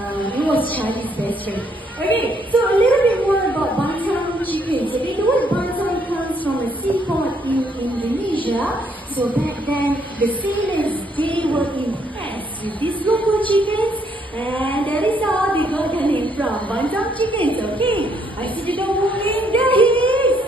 Uh, um, he was Charlie's best friend. Okay, so a little bit more about Bantam chickens. Okay, the word Bantam comes from a seaport in Indonesia. So back then, the sailors, they were impressed with these local chickens. And that is how they got their name from, Bantam chickens, okay? I see the dog walking, there he is!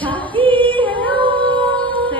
Chucky, hello!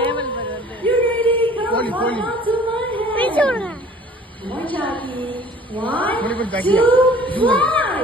You ready? Come on, come to my head! Come on, One, Poli, poli, back two, here. Do it. fly!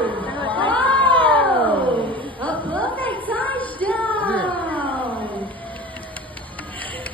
Wow! A perfect touchdown!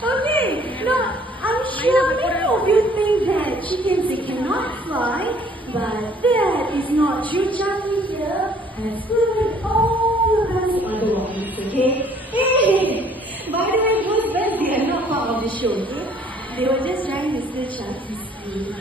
Okay, now I'm sure many of you think that chickens they cannot fly, but that is not true. Chucky here has proven all of us otherwise, okay? Hey! By the way, those birds, they are not part of the show, okay? They were just trying to steal food.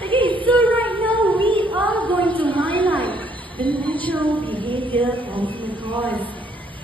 Okay, so right now we are going to highlight the natural behavior of macaws.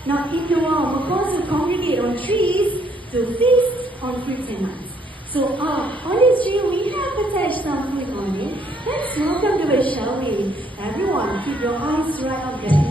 Now, if you are, macaws will congregate on trees to feast on fruits and nuts. So, uh, on this tree, we have attached some fruit on it. Let's welcome to it, shall we? Everyone, keep your eyes right up there.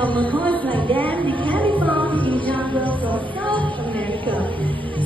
Now, macaws like them, they can be found in jungles of South America.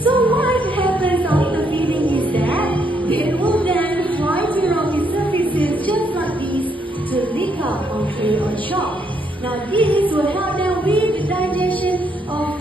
So what happens after feeding is that they will then fly to rocky surfaces just like these to lick up on food or chalk. Now this will help them with the digestion of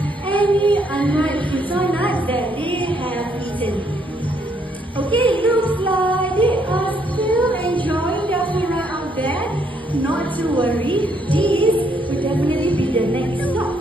Not to worry, these will definitely be the next stop.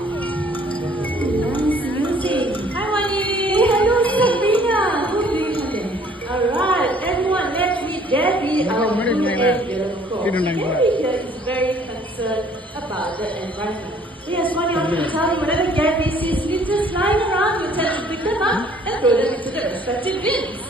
Nice music. Hi, Wani. Hey, oh, hello, Sabrina. Do you Alright, everyone, let's meet Debbie, our blue and. Good evening, Debbie here is very concerned about the environment. Yes, what I want to tell you, whenever Debbie sees litters lying around, you tend to pick them up and throw them into the respective bins.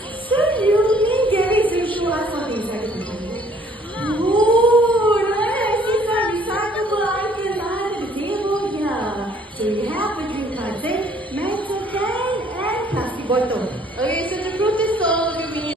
Quân!